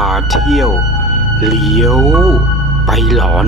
าเที่ยว เลี้ยวไปหลอน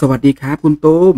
สวัสดีครับคุณตุ้ม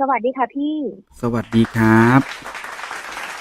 สวัสดีค่ะพี่ สวัสดีครับ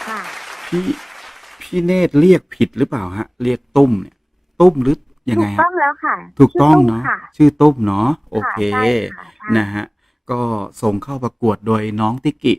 ค่ะ พี่พี่เนตรเรียกผิดหรือเปล่าฮะ เรียกตุ้มเนี่ย ตุ้มหรือ ยังถูไงกฮะต้องแล้วค่ะ ถูกต้องชื่มเนาะค่ะชื่อตุ้มเนาะโอเคค่ะใช่ค่ะใช่นะฮะก็ส่งเข้าประกวดโดยน้องติกิ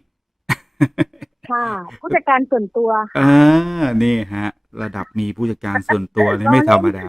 ค่ะผู้จัดการส่วนตัวเออนี่ฮะ ระดับมีผู้จัดการส่วนตัวนี่ไม่ธรรมดา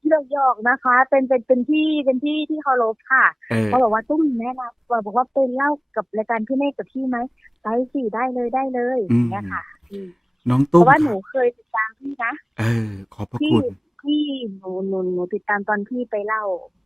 ที่เราหยอกนะคะ เป็นเป็นเป็นที่เป็นที่ที่เคารพค่ะเออเขาบอกว่าตุ้มแนะนำบอกว่าเป็นเล่ากับรายการพี่เมฆกับพี่ไหมได้สิได้เลยได้เลยอย่างเนี่ยค่ะพี่น้องเพตุ้มราะว่าคหรันูบเคยติดตามพี่นะเออขอบพระพี่คุณ พี่หนูหนูหนูติดตามตอนพี่ไปเล่า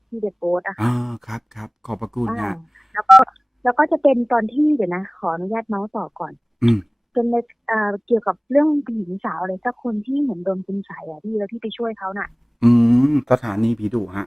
ที่เดอะโพสอะค่ะอ่าครับครับขอบพระคุณอ่าฮะแล้วก็แล้วก็จะเป็นตอนที่เดี๋ยวนะขออนุญาตเมาส์ต่อก่อน อืม เป็นในเอ่อเกี่ยวกับเรื่องผู้หญิงสาวอะไรสักคนที่เหมือนโดนคุณใส่อะพี่แล้วพี่ไปช่วยเขาน่ะ อืมสถานีผีดุฮะ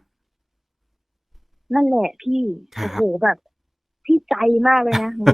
นั่นแหละพี่ครับ โอ้โหแบบพี่ใจมากเลยนะหนู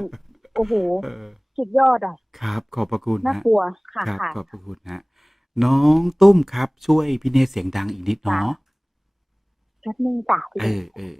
โอ้โหเออสุดยอดอะครับ ขอบพระคุณน่าฮะกลัวค่ะครับ ค่ะ ขอบพระคุณฮะ น้องตุ้มครับ ช่วยพี่เนตรเสียงดังอีกนิดเนาะแป๊บนึงจ้ะพี่เออเออ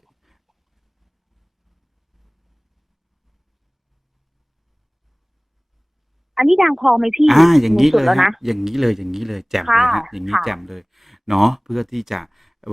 อันนี้ดังพอไหมพี่อ่าอย่างนี้หสุเลดยแล้วฮะนะ อย่างนี้เลยอย่างนี้เลยแจ่มเลยฮะค่ะอย่างนี้ค่ะ แจ่มเลย เนาะเพื่อที่จะ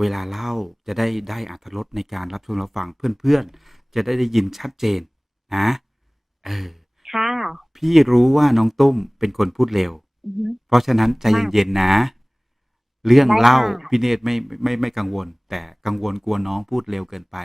เวลาเล่าจะได้ได้อรรถรสในการรับชมรับฟังเพื่อนๆ จะได้ได้ยินชัดเจนนะ เออ ค่ะ พี่รู้ว่าน้องตุ้มเป็นคนพูดเร็ว อือฮึ เพราะฉะนั้นใจมากเย็นๆนะ เรื่องได้เล่าค่ะ พี่เนตรไม่ไม่ไม่ไม่กังวล แต่กังวลกลัวน้องพูดเร็วเกินไป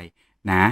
นะ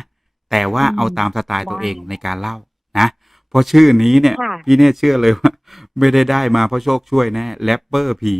แต่ว่าเอาตามสไตล์ตัวเองในการเล่านะเพราะชื่อนี้เนี่ย ค่ะ พี่เนตรเชื่อเลยว่า ไม่ได้ได้มาเพราะโชคช่วยแน่แรปเปอร์ผี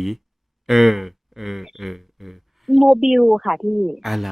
เออ เออเออเออโมบิลค่ะพี่อะไร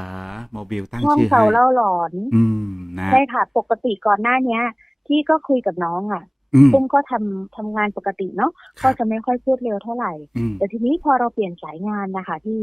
โมบิลตั้งห้องชื่อเสาให้ เล่าหลอน อืมนะ ใช่ค่ะ ปกติก่อนหน้าเนี้ย ที่ก็คุยกับน้องอะ อืมตุ้มก็ทำทำงานปกติเนาะครัก็บจะไม่ค่อยพูดเร็วเท่าไหร่อืมแต่ทีนี้พอเราเปลี่ยนสายงานนะคะที่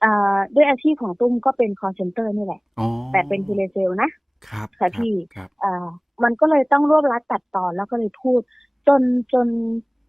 เอ่อด้วยอาชีพของตุ้มก็เป็น call center นี่แหละอ๋อแต่เป็นเทเลเซลนะครับค่ะรับพี่ครับเอ่อมันก็เลยต้องรวบรัดตัดตอนแล้วก็เลยพูด จนจน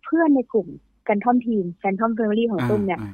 เพื่อนในกลุ่มกันท่อมทีมกันท่อมเฟมิลี่ของตุ้มเนี่ยอ่า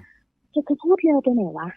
จะจะพูดเร็วไปไหนวะ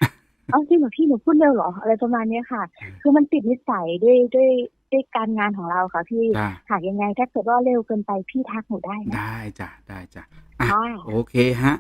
เอาจริงเหรอพี่หนูพูดเร็วเหรออะไรประมาณเนี้ยค่ะอืมคือมันติดนิสัยด้วยด้วย ด้วยการงานของเราค่ะพี่จ้าหากยังไงถ้าเกิดว่าเร็วเกินไปพี่ทักหนูได้นะได้จ้ะได้จ้ะอะค่ะโอเคฮะ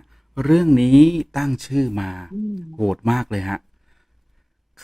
เรื่องนี้ตั้งชื่อมาอืมโหดมากเลยฮะ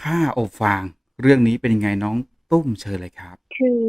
ค่าอบฟาง เรื่องนี้เป็นยังไงน้องตุ้มเชิญเลยครับ คือ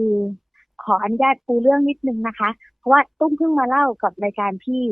ขออนุญาตปูเรื่องนิดนึงนะคะ เพราะว่าตุ้มเพิ่งมาเล่ากับรายการพี่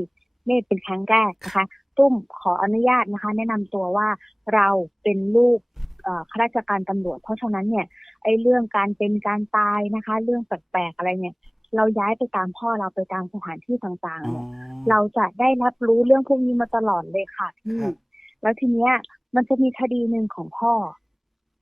เนตรเป็นครั้งแรกนะคะ ตุ้มขออนุญาตนะคะ แนะนำตัวว่าเราเป็นลูกเอ่อข้าราชการตำรวจ เพราะฉะนั้นเนี่ย ไอ้เรื่องการเป็นการตายนะคะ เรื่องแปลกๆอะไรเนี่ย เราย้ายไปตามพ่อเราไปตามสถานที่ต่างๆอ๋อเนี่ยเราจะได้รับรู้เรื่องพวกนี้มาตลอดเลยค่ะพี่ครับแล้วทีเนี้ย มันจะมีคดีหนึ่งของพ่อ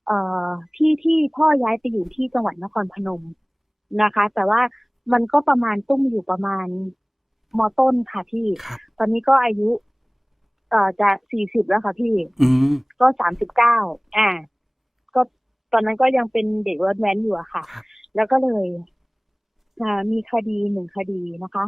เอ่อที่ที่พ่อย้ายไปอยู่ที่จังหวัดนครพนมนะคะ แต่ว่ามันก็ประมาณตุ้มอยู่ประมาณมต้นค่ะพี่ครับตอนนี้ก็อายุ เอ่อจะสี่สิบแล้วค่ะพี่อืมก็สามสิบเก้าอ่าก็ ตอนนั้นก็ยังเป็นเด็กเวิร์ดแมนอยู่อะค่ะครับแล้วก็เลยอ่ามีคดีหนึ่งคดีนะคะ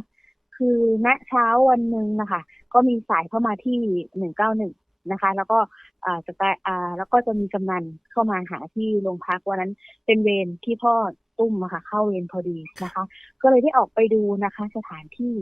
คือณเช้าวันหนึ่งนะคะ ก็มีสายเข้ามาที่หนึ่งเก้าหนึ่งนะคะ แล้วก็อ่าจะไปอ่าแล้วก็จะมีกำนันเข้ามาหาที่โรงพักวันนั้นเป็นเวรที่พ่อตุ้มอะค่ะ เข้าเวรพอดีนะคะ ก็เลยได้ออกไปดูนะคะ สถานที่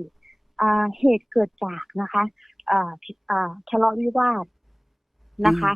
อ่าเหตุเกิดจากนะคะอ่าผิดอ่าทะเลาะวิวาทนะคะ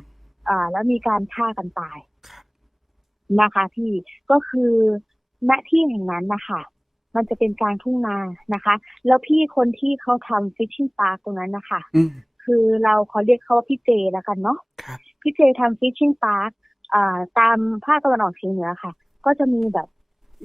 อ่าแล้วมีการฆ่ากันตายครับ นะคะพี่ก็คือณที่แห่งนั้นนะคะมันจะเป็นกลางทุ่งนานะคะ แล้วพี่คนที่เขาทำฟิชชิ่งปาร์กตรงนั้นนะคะอืมคือเราขอเรียกเขาว่าพี่เจแล้วกันเนาะครับพี่เจทำฟิชชิ่งพาร์คอ่าตามภาคตะวันออกเฉียงเหนือค่ะ ก็จะมีแบบ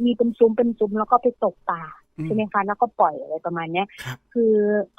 มีเป็นซุ้มเป็นซุ้มแล้วก็ไปตกปลาอืมใช่ไหมคะแล้วก็ปล่อยอะไรประมาณเนี้ยครับคือ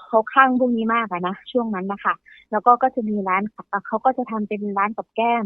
เขาคลั่งพวกนี้มากอะนะช่วงนั้นนะคะแล้วก็ก็จะมีร้านอะเขาก็จะทำเป็นร้านกับแก้ม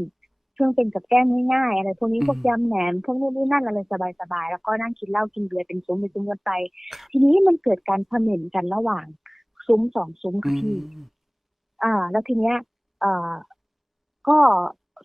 ซึ่งเป็นกับแก้มง่ายๆอะไรพวกนี้อืมพวกยำแหนมพวกนู่นนี่นั่นอะไรสบายๆแล้วก็นั่งกินเหล้ากินเบียร์เป็นซุ้มเป็นซุ้มกันไป ทีนี้มันเกิดการเขม่นกันระหว่างซุ้มสองซุ้มอืค่ะพี่มอ่า แล้วทีเนี้ยเอ่อก็ก็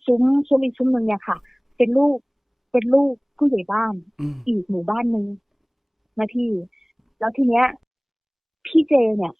ซุ้มซุ้มอีกซุ้มหนึ่งเนี่ยค่ะ เป็นลูกเป็นลูกผู้ใหญ่บ้านอืมอีกหมู่บ้านหนึ่งนะพี่ แล้วทีเนี้ย พี่เจเนี่ย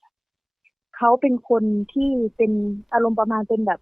เขาเป็นคนที่เป็นอารมณ์ประมาณเป็นแบบ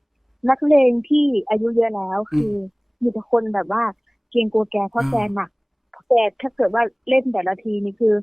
นักเลงที่อายุเยอะแล้ว คือมีแต่คนแบบว่าเกรงกลัวแกเพราะอ่าแกหนักเพราะแกถ้าเกิดว่าเล่นแต่ละทีนี่คือ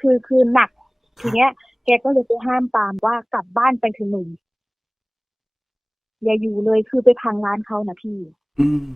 คือคือหนักคทีรับเนี้ย แกก็เลยไปห้ามปรามว่ากลับบ้านไปเถอะหนุ่มอย่าอยู่เลยคือไปพังร้านเขานะพี่ อืม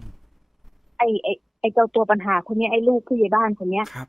ไอไอไอเจ้าตัวปัญหาคนเนี้ยไอลูกผู้ใหญ่บ้านคนเนี้ยครับ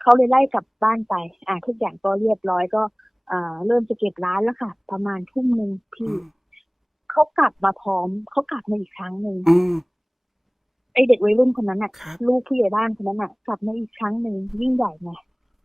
เขาเลยไล่กลับบ้านไป อ่าทุกอย่างก็เรียบร้อยก็อ่าเริ่มจะเก็บร้านแล้วค่ะ ประมาณทุ่มหนึ่งอืพี่ม เขากลับมาพร้อมเขากลับมาอีกครั้งหนึ่งอืมไอเด็กวัยรุ่นคนนั้นน่ะครับลูกผู้ใหญ่บ้านคนนั้นน่ะ กลับมาอีกครั้งหนึ่งยิ่งใหญ่ไง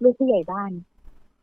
ลูกผู้ใหญ่บ้าน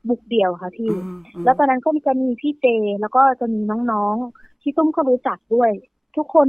บุกเดี่ยวค่ะพี่อืมอืมแล้วตอนนั้นก็จะมีพี่เจแล้วก็จะมีน้องๆที่ตุ้มก็รู้จักด้วย ทุกคน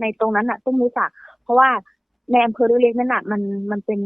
ในตรงนั้นน่ะ ตุ้มรู้จัก เพราะว่าในอำเภอเล็กๆนั่นน่ะ มันมันเป็น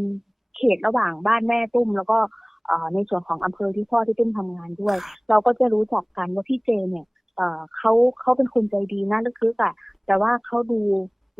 เขตระหว่างบ้านแม่ตุ้มแล้วก็เอ่อในส่วนของอำเภอที่พ่อที่ตุ้มทำงานด้วย เราก็จะรู้จักกันว่าพี่เจเนี่ย เอ่อเขาเขาเป็นคนใจดีน่าลึกๆอะ แต่ว่าเขาดู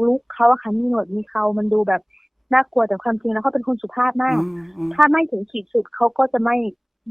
ลุกเขาอะค่ะมีหนวดมีเขามันดูแบบน่ากลัวแต่ความจริงแล้วเขาเป็นคนสุภาพมากอืมอืมถ้าไม่ถึงขีดสุดเขาก็จะไม่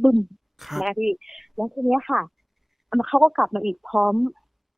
บึ้มครับนะพี่แล้วทีเนี้ยค่ะเขาก็กลับมาอีกพร้อม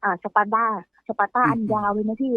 อ่าสปาร์ต้าสปาร์ต้าอันยาวเลยนะพี่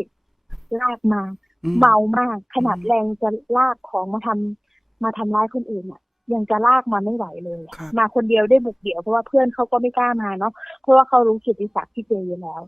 ลากมาอืเมามาก ขนาดอืมแรงจะลากของมาทำมาทำร้ายคนอื่นอะ ยังจะลากมาไม่ไหวเลยอะครับมาคนเดียวได้บุกเดี่ยวเพราะว่าเพื่อนเขาก็ไม่กล้ามาเนาะเพราะว่าเขารู้กิตติศักดิ์ที่เจอยู่แล้ว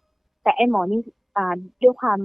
แต่ไอ้หมอนี่อ่าด้วยความ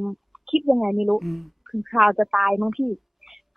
คิดยังไงไม่รู้อืมคือคราวจะตายมั้งพี่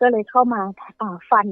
ก็เลยเข้ามาอ่าฟัน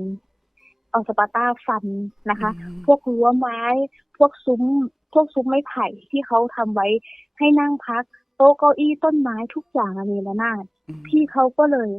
เอาสปาร์ต้าฟันนะคะอืมพวกรั้วไม้ พวกซุ้ม พวกซุ้มไม้ไผ่ที่เขาทำไว้ให้นั่งพัก โต๊ะเก้าอี้ต้นไม้ทุกอย่างอะมีละนาดอืมพี่เขาก็เลย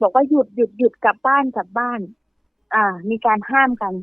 บอกว่าหยุดหยุดหยุดกลับบ้านกลับบ้าน อ่า มีการห้ามกัน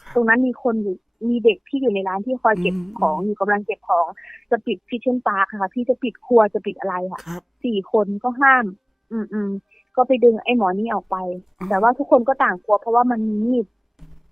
ครับตรงนั้นมีคนอยู่มีเด็กที่อยู่ในร้านที่คอยเก็บอืมของอยู่กำลังเก็บของจะปิดคิเช่นปาร์ค่ะ พี่จะปิดครัวจะปิดอะไรค่ะครับสี่คนก็ห้าม อืมอืมก็ไปดึงไอ้หมอนี่ออกไปอ๋อแต่ว่าทุกคนก็ต่างกลัว เพราะว่ามันมีมีด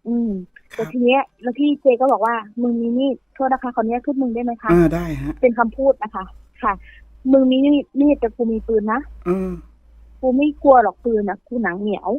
อืมคแต่รับทีเนี้ย แล้วพี่เจก็บอกว่า มึงมีมีดโทษนะคะขออนุญาตพูดมึงได้ไหมคะอ่าได้ฮะเป็นคำพูดนะคะ ค่ะ มึงมีมีดมีดแต่กูมีปืนนะเออกูไม่กลัวหรอกปืนนะกูหนังเหนียว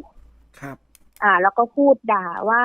ครับ อ่า แล้วก็พูดด่าว่า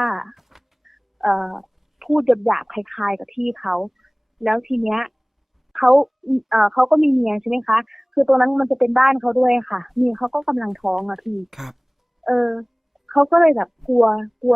เอ่อพูดหยาบๆคล้ายๆกับที่เขาแล้วทีเนี้ยเขาเอ่อเขาก็มีเมียใช่ไหมคะ คือตรงนั้นมันจะเป็นบ้านเขาด้วยค่ะเมียเขาก็กำลังท้องอะพี่ครับ เออเขาก็เลยแบบกลัวกลัว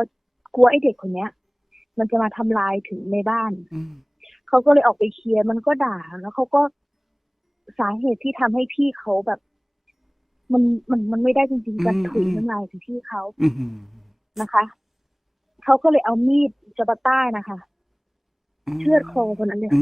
กลัวไอ้เด็กคนเนี้ย มันจะมาทำลายถึงในบ้านอืมเขาก็เลยออกไปเคลียร์มันก็ด่าแล้วเขาก็สาเหตุที่ทำให้พี่เขาแบบ มันมันมันไม่ได้จริงๆกันถุยน้ำลายถึงพี่เขาอืมนะคะเขาก็เลยเอามีดสปาต้านะคะมเชือดคอคนนั้นเลยอื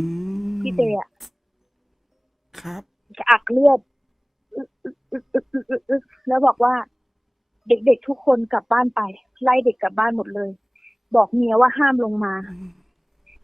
มพี่เจอะครับอักเลือดอึ๊กอึ๊กอึ๊กอึ๊กอึ๊กอึ๊กอึ๊กแล้วบอกว่า เด็กๆทุกคนกลับบ้านไป ไล่เด็กกลับบ้านหมดเลย บอกเมียว่าห้ามลงมาอืม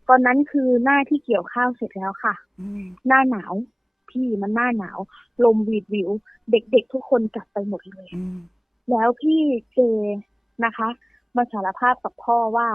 ตอนนั้นคือหน้าที่เกี่ยวข้าวเสร็จแล้วค่ะอืมหน้าหนาว พี่มันหน้าหนาว ลมวีดวิว เด็กๆทุกคนกลับไปหมดเลยอืมแล้วพี่เจนะคะ มาสารภาพกับพ่อว่า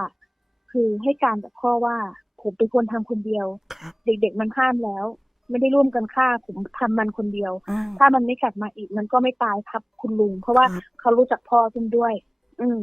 คือให้การกับพ่อว่า ผมเป็นคนทำคนเดียวครับเด็กๆมันห้ามแล้ว ไม่ได้ร่วมกันฆ่าผมทำมันคนเดียวอ่าถ้ามันไม่กลับมาอีกมันก็ไม่ตายครับคุณลุง เพราะว่าครับเขารู้จักพ่อจนด้วย อืม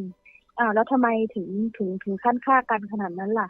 อ่าแล้วทำไมถึงถึงถึงขั้นฆ่ากันขนาดนั้นล่ะ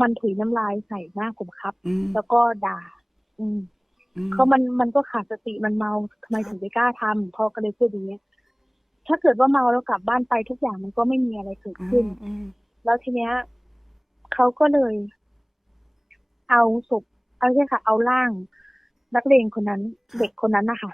มันถุยน้ำลายใส่หน้าผมครับอืมแล้วก็ด่า อืม อืมเขามันมันก็ขาดสติมันเมาทำไมถึงไม่กล้าทำพ่อก็เลยพูดอย่างเงี้ยถ้าเกิดว่าเมาแล้วกลับบ้านไปทุกอย่างมันก็ไม่มีอะไรเกิดขึ้นอืมแล้วทีเนี้ยเขาก็เลย เอาศพเอาใช่ค่ะ เอาร่าง นักเลงคนนั้น เด็กคนนั้นนะคะ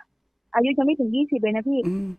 อายุยังไม่ถึงยี่สิบเลยนะพี่อืม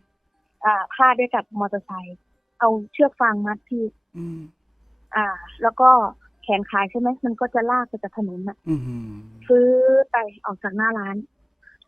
อ่าพาดด้วยกับมอเตอร์ไซค์เอาเชือกฟางมัดพี่อืมอ่า แล้วก็ แขนขาใช่ไหมมันก็จะลากไปจากถนนน่ะอืมซื้อไปออกจากหน้าร้าน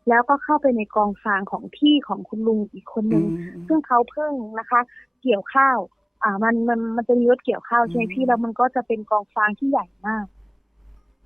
แล้วก็เข้าไปในกองฟางของพี่ของคุณลุงอีกคนอืนึงมซึ่งเขาเพิ่งนะคะ เกี่ยวข้าว อ่า มันมันมันจะมีรถเกี่ยวข้าวใช่ไหมอืมพี่แล้วมันก็จะเป็นกองฟางที่ใหญ่มาก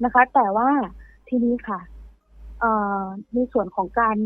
นะคะ แต่ว่าทีนี้ค่ะเอ่อในส่วนของการ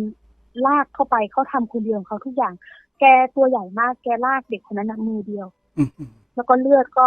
ลากเข้าไปเขาทำคนเดียวของเขาทุกอย่าง แกตัวใหญ่มากแกลากเด็กคนนั้นนะมือเดียวอืมแล้วก็เลือดก็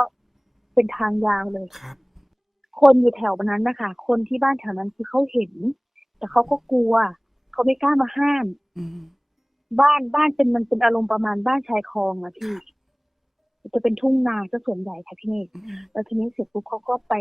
เป็นทางยาวเลย ครับ คนอยู่แถวนั้นนะคะคนที่บ้านแถวนั้นคือเขาเห็น แต่เขาก็กลัวเขาไม่กล้ามาห้าม อืมบ้านบ้านเป็นมันเป็นอารมณ์ประมาณบ้านชายคลองอะพี่ จะเป็นทุ่งนาซะส่วนใหญ่ค่ะพี่เนกอืมแล้วทีนี้เสร็จปุ๊บเขาก็ไป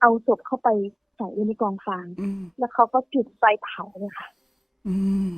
เอาศพเข้าไปใส่ไว้ในกองฟาง อืมแล้วเขาก็จุดไฟเผาเลยค่ะ อื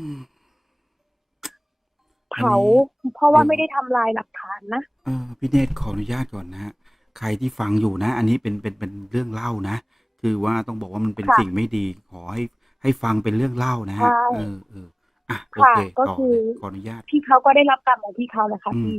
ม เผาเพราะว่าไม่ได้ทำลายหลักฐานนะเออพี่เนตรขออนุญาตก่อนนะฮะใครที่ฟังอยู่นะ อันนี้เป็นเป็นเป็นเรื่องเล่านะคือว่าต้องบอกว่ามันเป็นค่ะสิ่งไม่ดี ขอให้ให้ฟังเป็นเรื่องเล่านะฮะใช่เออเอออะโอค่ะเคก็ต่อคือเลยขออนุญาตพี่เขาก็ได้รับกรรมของพี่เขาแหละค่ะอืมพี่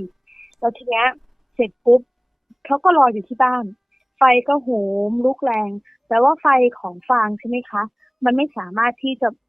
แล้วทีเนี้ยเสร็จปุ๊บเขาก็รออยู่ที่บ้าน ไฟก็โหมลุกแรง แต่ว่าไฟของฟางใช่ไหมคะ มันไม่สามารถที่จะอ่า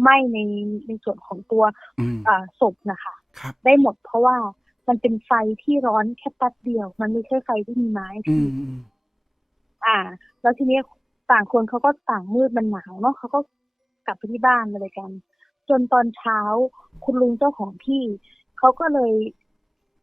ไหม้ในในส่วนของตัวอืมอ่าศพนะคะครับได้หมดเพราะว่ามันเป็นไฟที่ร้อนแค่แป๊บเดียว มันไม่ใช่ไฟที่มีไม้อืพี่มอืมอ่า แล้วทีนี้ต่างคนเขาก็ต่างมืดมันหนาวเนาะเขาก็กลับไปที่บ้านอะไรกัน จนตอนเช้าคุณลุงเจ้าของที่เขาก็เลย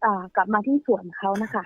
อ่ากลับมาที่สวนเขานะคะ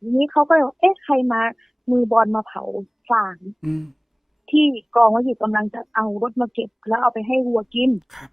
ทีนี้เขาก็เลยเอ๊ะใครมามือบอลมาเผาฟางอืม ที่กองไว้อยู่กำลังจะเอารถมาเก็บ แล้วเอาไปให้วัวกินครับ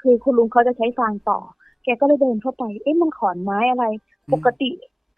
คือคุณลุงเขาจะใช้ฟางต่อ แกก็เลยเดินเข้าไป เอ๊ะมันขอนไม้อะไร ปกติ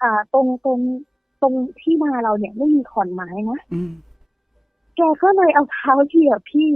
อ่า ตรงตรงตรงที่นาเราเนี่ยไม่มีขอนไม้นะอืมแกก็เลยเอาเท้าเหยียบพี่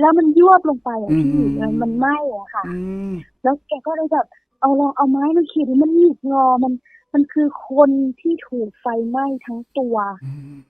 แล้วมันยวบลงไปอะพี่อืมมันมันไหม้อะค่ะอืมแล้วแกก็เลยแบบเอาลองเอาไม้มาขีดดูมันหยิกงอมัน มันคือคนที่ถูกไฟไหม้ทั้งตัวอืมครั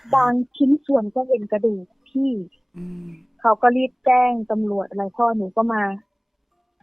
บบางชิ้นส่วนก็เห็นกระดูกพี่อืมเขาก็รีบแจ้งตำรวจอะไรพ่อหนูก็มา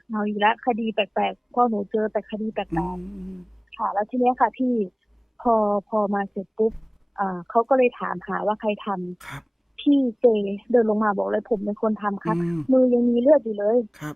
เอาอีกแล้วคดีแปลกๆพ่อหนูเจอแต่คดีแปลอืกมๆค่ะแล้วทีเนี้ยค่ะพี่พอพอมาเสร็จปุ๊บอ่าเขาก็เลยถามหาว่าใครทำครับพี่เจเดินลงมาบอกเลยผมเป็นคนทำครับอืมมือยังมีเลือดอยู่เลยครับ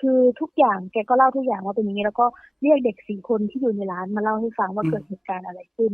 คือทุกอย่างแกก็เล่าทุกอย่างว่าเป็นอย่างนี้ แล้วก็เรียกเด็กสี่คนที่อยู่ในร้านมาเล่าให้ฟังว่าอืมเกิดเหตุการณ์อะไรขึ้น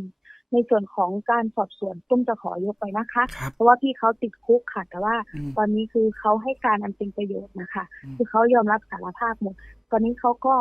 ในส่วนของการสอบสวนตุ้มจะขอยกไปนะคะครับเพราะว่าพี่เขาติดคุกค่ะ แต่ว่าอืมตอนนี้คือเขาให้การอันเป็นประโยชน์นะคะอืมคือเขายอมรับสารภาพหมดตอนนี้เขาก็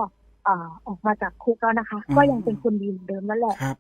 เอ่อออกมาจากคุกแล้วนะคะอืมก็ยังเป็นคนดีเหมือนเดิมนั่นแหละครับ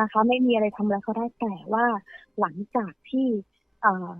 นะคะ ไม่มีอะไรทำอะไรเขาได้แต่ว่าหลังจากที่เอ่อ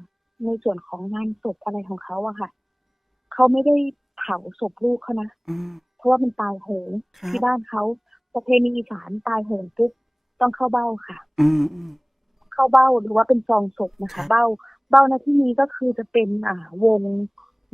ในส่วนของงานศพอะไรของเขาอะค่ะเขาไม่ได้เผาศพลูกเขานะอืมเพราะว่ามันตายโหงครับที่บ้านเขาประเพณีอีสานตายโหงปุ๊บ ต้องเข้าเบ้าค่ะอืมอืมเข้าเบ้าหรือว่าเป็นซองศพนะครัคะบเบ้า เบ้าในที่นี้ก็คือจะเป็นอ่าวง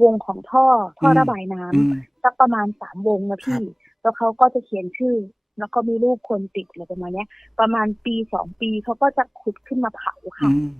วงของท่อท่ออมระบายน้ำอืมสักประมาณสามวงนะครัพี่บแล้วเขาก็จะเขียนชื่อ แล้วก็มีรูปคนติดอะไรประมาณเนี้ยประมาณปีสองปีเขาก็จะขุดขึ้นมาเผาอืค่ะม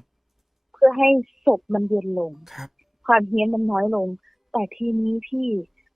เพื่อให้ศพมันเย็นลงครับความเฮี้ยนมันน้อยลง แต่ทีนี้พี่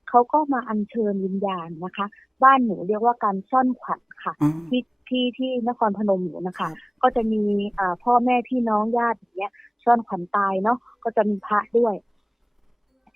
เขาก็มาอัญเชิญวิญญาณนะคะ บ้านหนูเรียกว่าการซ่อนขวัญค่ะอืมที่ ที่ที่นครพนมหนูนะคะ ก็จะมีอ่าพ่อแม่พี่น้องญาติอย่างเงี้ยซ่อนขวัญตายเนาะก็จะมีพระด้วย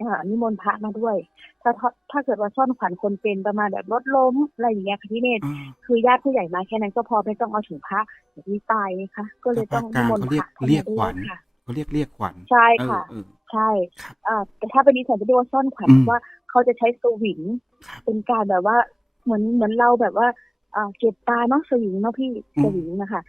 อ่านิมนต์พระมาด้วยถ้าถ้าถ้าเกิดว่าซ่อนขวัญคนเป็นประมาณแบบรถล้มอะไรอย่างเงี้ยค่ะพี่เนตรอ่าคือญาติผู้ใหญ่มาแค่นั้นก็พอไม่ต้องเอาถึงพระอย่างนี้ตายนะคะก็เลยต้องนิมนต์พระเขาเรียกข้ามาเรียกขวัญด้วยค่ะเขาเรียกเรียกขวัญใช่เออค่ะเออใช่ครับอ่าแต่ถ้าเป็นอีสานจะเรียกว่าซ่อนขวัญอืมเพราะว่าเขาจะใช้สวิงครับเป็นการแบบว่าเหมือนเหมือนเราแบบว่าอ่า เก็บตาเนาะสวิงเนาะพี่อืมสวิงนะคะ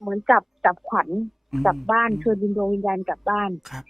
เหมือนจับจับขวัญอืมกลับบ้านอืมเชิญวิญญาณวิญญาณกลับบ้านครับ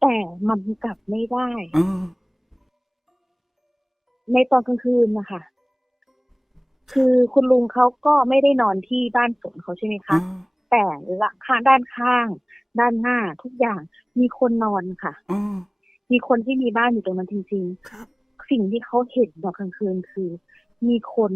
แต่มันกลับไม่ได้เออในตอนกลางคืนนะคะคือคุณลุงเขาก็ไม่ได้นอนที่บ้านสวนเขาใช่ไหมเอคะอแต่ละข้างด้านข้าง ด้านหน้าทุกอย่างมีคนนอนค่ะเออมีคนที่มีบ้านอยู่ตรงนั้นจริงๆครับสิ่งที่เขาเห็นตอนกลางคืนคือ มีคน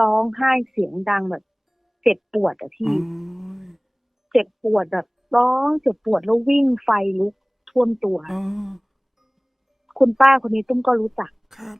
ร้องไห้เสียงดังแบบ เจ็บปวดอะอืพี่มเจ็บปวดแบบ ร้องเจ็บปวดแล้ววิ่งไฟลุกท่วมตัวเออคุณป้าคนนี้ตุ้มก็รู้จักครับ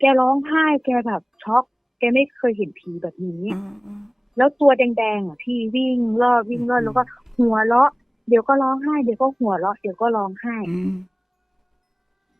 แกร้องไห้แกแบบช็อกแกไม่เคยเห็นผีแบบนี้เออเออแล้วตัวแดงๆอะพี่วิ่งรอบวิ่งรอบอืมแล้วก็หัวเราะ เดี๋ยวก็ร้องไห้ เดี๋ยวก็หัวเราะเดี๋ยวก็ร้องไห้อืม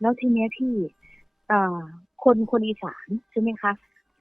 แล้วทีเนี้ยพี่อ่าคนคนอีสานใช่ไหมคะ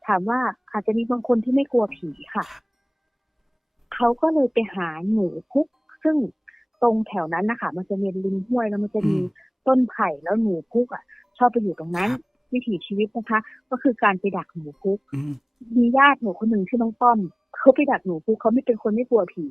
ถามว่าอาจจะมีบางคนที่ไม่กลัวผีค่ะ เขาก็เลยไปหาหนูพุก ซึ่งตรงแถวนั้นนะคะมันจะมีริมห้วยแล้วมันจะมีอืมต้นไผ่แล้วหนูพุกอะ ชอบไปอยู่ตรงนั้นครับวิถีชีวิตนะคะ ก็คือการไปดักหนูพุกอืมมีญาติหนูคนหนึ่งชื่อน้องต้อมเขาไปดักหนูปุ๊บเขาไม่เป็นคนไม่กลัวผี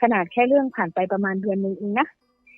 ขนาดแค่เรื่องผ่านไปประมาณเดือนหนึงเองนะ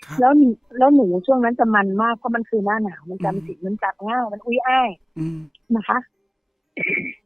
ครับแล้วหนูแล้วหนูช่วงนั้นจะมันมากเพราะมันคือหน้าหนาวมันอืมจำสิมันจับง่ายมันอุ้ยอ้ายอืมนะคะ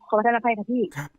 ขอประทานอภัยค่ะพี่ครับ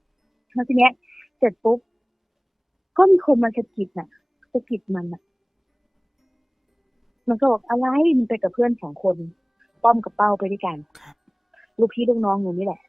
แล้วทีเนี้ย เสร็จปุ๊บ ก็มีคนมาสะกิดน่ะสะกิดมันน่ะ มันก็บอกอะไรมันไปกับเพื่อนสองคน ป้อมกับเป้าไปด้วยกันครับ ลูกพี่ลูกน้องหนูนี่แหละ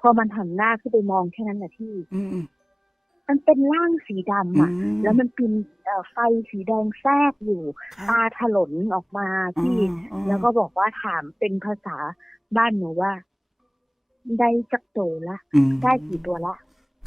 พอมันหันหน้าขึ้นไปมองแค่นั้นแหละพี่ อืมอืมมันเป็นร่างสีดำอือะมแล้วมันเป็นเอ่อไฟสีแดงแทรกอยู่ ครับตาถลนออกมาพี่อ๋ออ๋อแล้วก็บอกว่าถามเป็นภาษาบ้านหนูว่า ได้จักโตละอืมได้กี่ตัวละ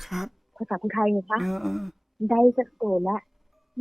ครับภาษาพูไทยไงคะเออเออได้จักโตละ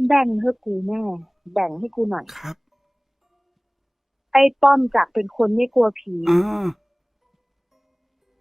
แบ่งให้กูแม่แบ่งให้กูหน่อย ครับไอ้ป้อมจากเป็นคนไม่กลัวผีอ่า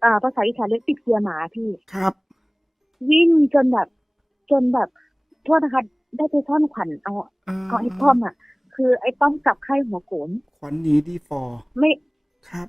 อ่าภาษาอีสานเรียกปิดเกียร์หมาพี่ ครับวิ่งจนแบบ จนแบบโทษนะคะได้ไปซ่อนขวัญเอาเออเอาไอ้ป้อมอะ คือไอ้ป้อมจับไข้หัวโกนขวัญหนีดีฟอร์ไม่ครับ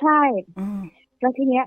ใช่เออ แล้วทีเนี้ย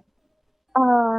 เออ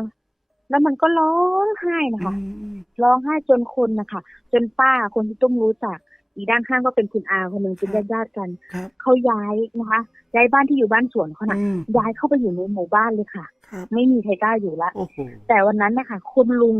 แล้วมันก็ร้องไห้นะคะอืมอืมร้องไห้จนคนนะคะจนป้าคนที่ตุ้มรู้จัก อีกด้านข้างก็เป็นคุณอาคนหนึ่งเป็นญาติญาติๆกันครับเขาย้ายนะคะย้ายบ้านที่อยู่บ้านสวนเขาน่ะอืมย้ายเข้าไปอยู่ในหมู่บ้านเลยค่ะครับไม่มีใครกล้าอยู่ละโอ้โหแต่วันนั้นนะคะคุณลุง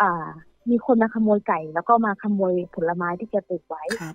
อ่า มีคนมาขโมยไก่ แล้วก็มาขโมยผลไม้ที่แกปลูกไว้ครับ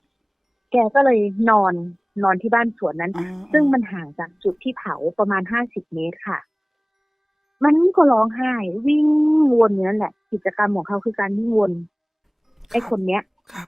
แกก็เลยนอนนอนที่บ้านสวนนั้นอ่าซึ่งมันห่างจากจุดที่เผาประมาณห้าสิบเมตรค่ะ มันก็ร้องไห้วิ่งวนอยู่นั่นแหละ กิจกรรมของเขาคือการวิ่งวนไอ้คนเนี้ยครับ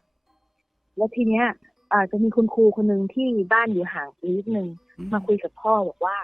แล้วทีเนี้ยอาจะมีคุณครูคนหนึ่งที่บ้านอยู่ห่างนิดนึงอืมาคุยกับพ่อบอกว่า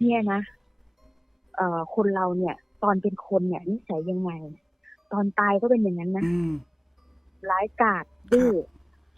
เนี่ยนะเอ่อคนเราเนี่ย ตอนเป็นคนเนี่ยนิสัยยังไง ตอนตายก็เป็นอย่างนั้นนะอืมร้ายกาจดื้อ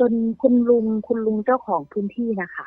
จนคุณลุงคุณลุงเจ้าของพื้นที่นะคะ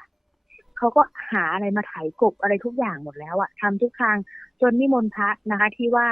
เขาก็หาอะไรมาไถกบอะไรทุกอย่างหมดแล้วอะทำทุกทางจนนิมนต์พระนะคะ ที่ว่า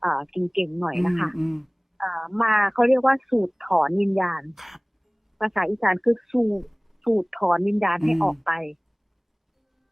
เอ่อเก่งๆหน่อยนะคะอืมเอ่อมาเขาเรียกว่าสูตรถอนวิญญาณครับภาษาอีสานคือสูตรสูตรถอนวิญญาณให้อืมออกไป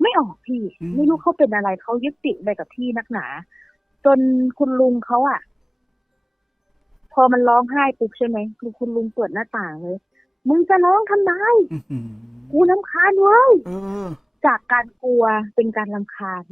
ไม่ออกพี่อืมไม่รู้เขาเป็นอะไรเขายึดติดอะไรกับที่นักหนา จนคุณลุงเขาอะพอมันร้องไห้ปุ๊บใช่ไหมคือคุณลุงเปิดหน้าต่างเลย มึงจะร้องทำไมอืมอืมกูลำคาญเว้ยเออจากการกลัวเป็นการลำคาญ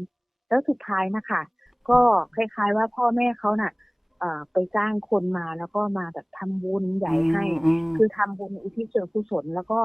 แล้วสุดท้ายนะคะก็คล้ายๆว่าพ่อแม่เขาน่ะเอ่อไปจ้างคนมาแล้วก็มาแบบทำบุญใหญ่ให้อืมคือทำบุญอุทิศส่วนกุศลแล้วก็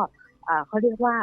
เอ่อเขาเรียกว่า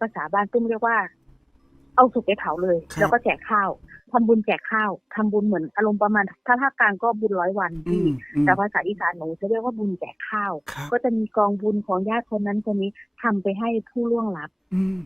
ภาษาบ้านตุ้มเรียกว่า เอาสุกไปเผาเลยครับแล้วก็แจกข้าว ทำบุญแจกข้าวทำบุญเหมือนอารมณ์ประมาณถ้าภาคกลางก็บุญร้อยวันอืพี่มอืมแต่ภาษาอีสานหนูจะเรียกว่าบุญแจกข้าวครับก็จะมีกองบุญของญาติคนนั้นคนนี้ทำไปให้ผู้ล่วงลับอืม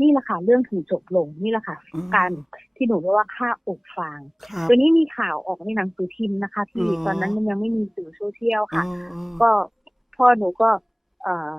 นี่แหละค่ะเรื่องถึงจบลงนี่แหละค่ะอืมการที่หนูเรียกว่าฆ่าอกฟางครับตัวนี้มีข่าวออกในหนังสือพิมพ์นะคะพี่อ๋อตอนนั้นมันยังไม่มีสื่อโซเชียลค่ะเออเออก็พ่อหนูก็ เอ่อ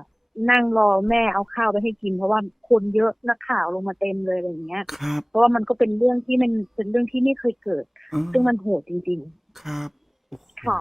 นั่งรอแม่เอาข้าวไปให้กิน เพราะว่าคนเยอะนักข่าวลงมาเต็มเลยอะไรอย่างเงี้ย ครับ เพราะว่ามันก็เป็นเรื่องที่มันเป็นเรื่องที่ไม่เคยเกิดเออซึ่งมันโหดจริงครับโอ้โหค่ะ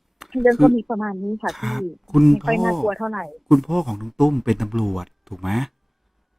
ๆเรื่องก็มีประมาณนี้ค่ะครัพี่บคุณไม่พ่ค่อยอน่ากลัวเท่าไหร่คุณพ่อของน้องตุ้มเป็นตำรวจถูกไหม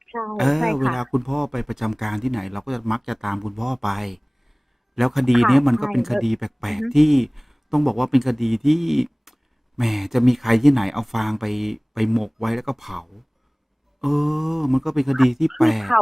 ใช่เออใช่เวค่ะลาคุณพ่อไปประจำการที่ไหน เราก็จะมักจะตามคุณพ่อไป แล้วคดีค่ะเนี้ยมันก็ใช่เป็นคดีแปลอืกอฮึๆที่ต้องบอกว่าเป็นคดีที่ แหมจะมีใครที่ไหนเอาฟางไปไปหมกไว้แล้วก็เผา เออ มันก็เป็นคดีที่แปคืลอก เขา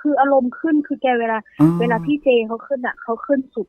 คืออารมณ์ขึ้นคือแกเวลาออเวลาพี่เจเขาขึ้นอะ เขาขึ้นสุด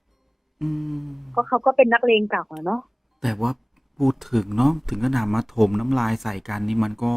อืม เพราะเขาก็เป็นนักเลงเก่าอะเนาะแต่ว่าพูดถึงเนาะถึงขนาดมาถมน้ำลายใส่กันนี่มันก็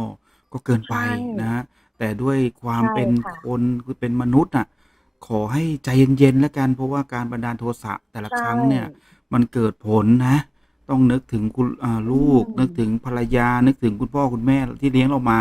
ก็เกินไปใช่ นะฮะแต่ด้วยความใช่เป็นค่ะ คนคือเป็นมนุษย์อะ ขอให้ใจเย็นๆแล้วกันเพราะว่าการบันดาลโทสะแต่ละครั้งเนี่ย มันเกิดผลนะ ต้องนึกถึงคุณอ่าลูกอืมนึกถึงภรรยา นึกถึงคุณพ่อคุณแม่ที่เลี้ยงเรามา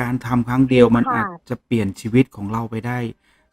การทำครั้งเดียวมันค่ะอาจจะเปลี่ยนชีวิตของเราไปได้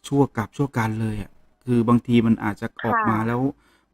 ชั่วกับชั่วกันเลยอะคือบางทีมันอาจจะออกมาแล้ว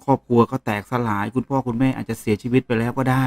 ครอบครัวก็แตกสลาย คุณพ่อคุณแม่อาจจะเสียชีวิตไปแล้วก็ได้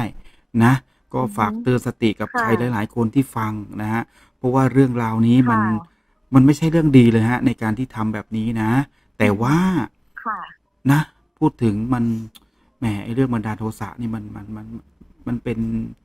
นะ ก็ฝากเตือนสติกับค่ะใครหลาย ๆ คนที่ฟังนะฮะเพราะว่าเรื่องราวนี้มันค่ะมันไม่ใช่เรื่องดีเลยฮะ ในการที่ทำแบบนี้นะ แต่ว่า ค่ะ นะ พูดถึงมัน แหมไอ้เรื่องบันดาลโทสะนี่มันมันมันมันเป็น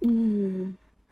อืม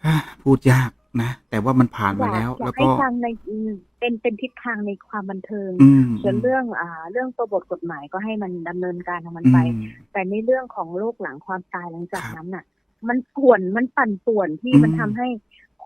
อะพูดยากนะ แต่ว่ามันผ่านอมายากแล้วอยาแล้กวให้ก็ฟังในอืมเป็นเป็นทิศทางในความบันเทิงอืมส่วนอืมเรื่องอ่า เรื่องตัวบทกฎหมายก็ให้มันดำเนินการของมันอืไปมแต่ในเรื่องของโรคหลังความตายหลังจากครับนั้นน่ะ มันป่วนมันปั่นป่วนที่อืมมันทำให้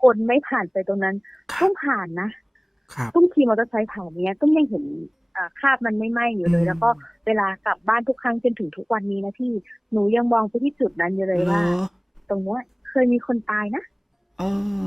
คนไม่ผ่านไปตรงนั้นครัต้บองผ่านนะครับตุ้มขี่มอเตอร์ไซค์ผ่านเนี้ยตุ้มยังเห็นอ่า คราบมันไม่ไหม้อยู่เลยอืมแล้วก็เวลากลับบ้านทุกครั้งจนถึงทุกวันนี้นะพี่หนูยังมองไปที่จุดนั้นอยู่เลยเหรว่าอตรงเนี้ยเคยมีคนตายนะเออ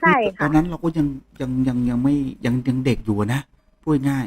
ใช่คือตอค่ะนนั้นเราก็ยังยังยังยังไม่ยังยังเด็กอยู่อะนะพูดง่าย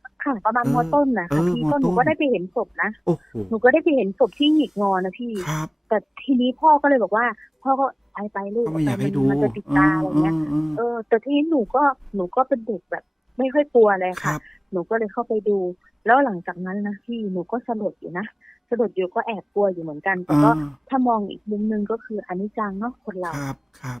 ค่ะประมาณเออมอต้นนะเอคะอพี่มก็หนูต้นก็ได้ไปเห็นศพนะโอ้โหหนูก็ได้ไปเห็นศพที่หงิกงอนะพี่ครับแต่ทีนี้พ่อก็เลยบอกว่า พ่อก็ไปไปลูกก็ไม่อยากไปให้ดูมันจะติดตาอะไรเงี้ยเออเออแต่ทีนี้หนูก็หนูก็เป็นเด็กแบบ ไม่ค่อยกลัวเลยคค่ะรับหนูก็เลยเข้าไปดู แล้วหลังจากนั้นนะพี่หนูก็สลดอยู่นะสลดอยู่ก็แอบกลัวอยู่เหมือนกันแต่ก็อ่าถ้ามองอีกมุมหนึงก็คืออนิจจังเนาะคนเราครับครับ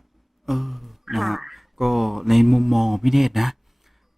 เออนะค่ะฮะก็ในมุมมองของพี่เนตรนะ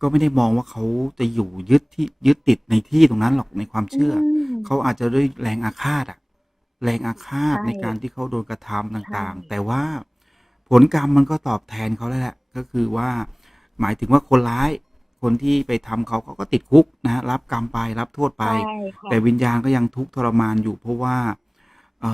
ก็ไม่ได้มองว่าเขาจะอยู่ยึดที่ยึดติดในที่ตรงนั้นหรอกในความเชื่ออมเขาอาจจะด้วยแรงอาฆาตอะแรงอาฆาตใช่ในการที่เขาโดนกระทำต่างใช่ๆแต่ว่าผลกรรมมันก็ตอบแทนเขาแล้วแหละก็คือว่า หมายถึงว่าคนร้าย คนที่ไปทำเขาเขาก็ติดคุกนะรับกรรมไปรับโทษไปใช่ค่ะแต่วิญญาณก็ยังทุกข์ทรมานอยู่ เพราะว่าเอ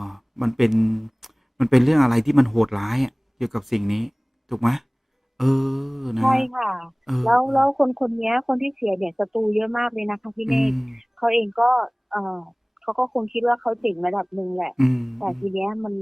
อมันเป็นมันเป็นเรื่องอะไรที่มันโหดร้ายอะเกี่ยวกับสิ่งนี้ ถูกไหมเออนะใช่ค่ะเออแล้วแล้วคนคนเนี้ยคนที่เสียเนี่ยศัตรูเยอะมากเลยนะคะพี่เนอืตรมเขาเองก็ เออเขาก็คงคิดว่าเขาเจ๋งระดับหนึ่งแหละอืมแต่ทีเนี้ยมัน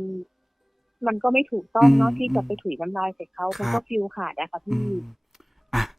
มันก็ไม่ถูกต้องเนาะอืมที่จะอืมไปถุยน้ำลายใส่เขาครับมันก็ฟิลขาดอะค่ะอืพี่มอะ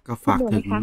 ก็ฝากพูดเลยถึงไหมคะ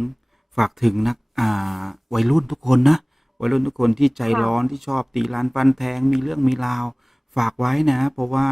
ฝากถึงนักอ่าวัยรุ่นทุกคนนะวัยรุ่นทุกคนที่ใจค่ะร้อนที่ชอบตีร้านฟันแทงมีเรื่องมีราว ฝากไว้นะ เพราะว่า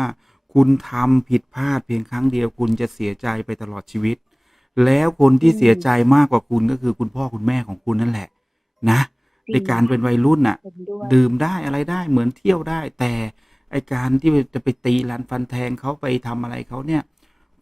คุณทำผิดพลาดเพียงครั้งเดียวคุณจะเสียใจไปตลอดชีวิต แล้วคนที่อืมเสียใจมากกว่าคุณก็คือคุณพ่อคุณแม่ของคุณนั่นแหละ นะจริงในการเป็นวัยรุ่นน่ะเห็นด้วยดื่มได้อะไรได้เหมือนเที่ยวได้ แต่ไอการที่จะไปตีรันฟันแทงเขาไปทำอะไรเขาเนี่ย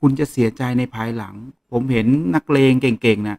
คุณจะเสียใจในภายหลัง ผมเห็นนักเลงเก่งๆนะ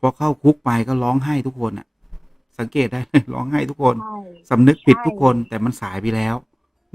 พอเข้าคุกไปก็ร้องไห้ทุกคนอะ สังเกตได้เลยร้องไห้ทุกคนใช่สำนึกผิดใช่ทุกคนแต่มันสายไปแล้ว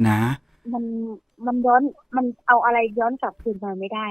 นะ มันมันย้อนมันเอาอะไรย้อนกลับคืนมาไม่ได้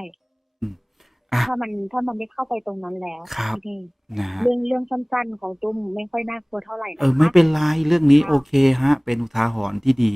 อะถ้ามันถ้ามันได้เข้าไปตรงนั้นแล้วครับพี่เนตรนะเรื่องเรื่องสั้นๆของตุ้มไม่ค่อยน่ากลัวเท่าไหร่นะคะเออไม่เป็นไรเรื่องนี้ค่ะโอเคฮะ เป็นอุทาหรณ์ที่ดี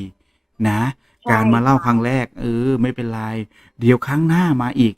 นะ ใช่การมาเล่าค่ะครั้งแรก เออ ไม่เป็นไร เดี๋ยวครั้งหน้ามาอีก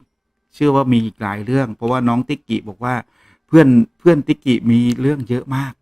เชื่อว่ามีอีกหลายเรื่อง เพราะว่าน้องติ๊กกิบอกว่า เพื่อนเพื่อนติ๊กกิมีเรื่องเยอะมาก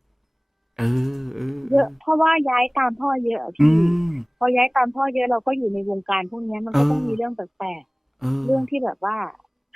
เออเออเยอะเพราะว่าย้ายตามพ่อเยอะอะอืพี่ ม พอย้ายตามพ่อเยอะเราก็อยู่ในวงการพวกเนี้ยมันก็เออ ต้องมีเรื่องแปลกเออๆเรื่องที่แบบว่า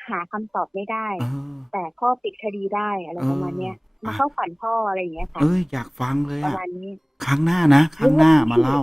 หาคำตอบไม่ได้ เออ แต่ข้อปิดคดีได้อะไรเออประมาณเนี้ยมาอะเข้าฝันพ่ออะไรอย่างเงี้ยค่ะ เอ้ยอยากฟังเลยประอะมาณนี้ ครั้งหน้านะครั้งหน้ามาเล่าเออ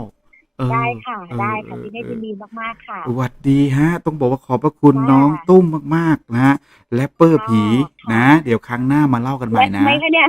ได้ค่ะเออได้ค่ะเออพี่เนตรเออยินดีมากๆค่ะ สวัสดีฮะ ต้องบอกว่าขอบพระคุณค่ะน้องตุ้มมากๆนะฮะแรปเปอร์ผีค่ะนะ เดี๋ยวครั้งหน้ามาเล่ากันใหม่และนะไม่คะเนี่ย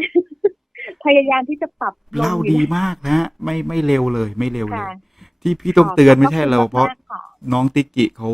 พยายามที่จะปรับลงเล่าอยู่ดีนะมากนะฮะไม่ไม่เร็วเลยไม่เร็วเลยค่ะที่พี่ต้องเตือนไม่ใช่เราขอบเพราะคุณมกๆค่ะน้องติ๊กกิเขา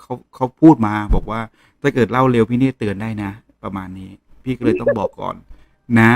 เขาเขาพูดมาบอกว่า ถ้าเกิดเล่าเร็วพี่เนี่ยเตือนได้นะ ประมาณนี้ พี่ก็เลยต้องบอกก่อน นะ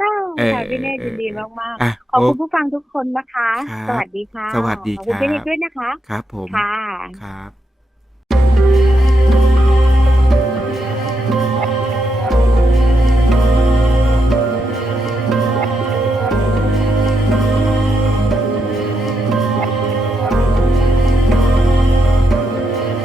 ได้ค่ะพี่เนตยินดีมากมากขอบคุณผู้ฟังทุกคนนะคะสวัสดีค่ะสวัสดีขอบคุณพี่เนตด้วยนะคะ ครับผมค่ะ ครับ